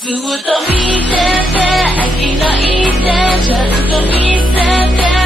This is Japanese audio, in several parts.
ずっと見てて飽きないでちゃっと見せて。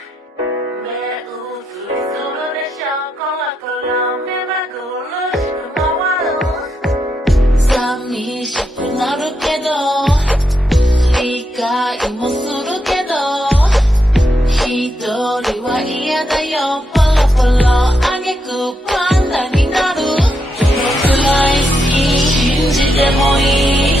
de morir.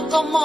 の子も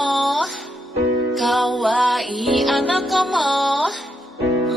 かわいいあの子も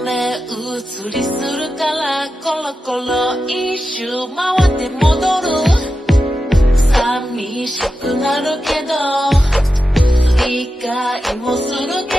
目移りするからコロコロ一周回って戻る。寂しくなるけど理解もするけど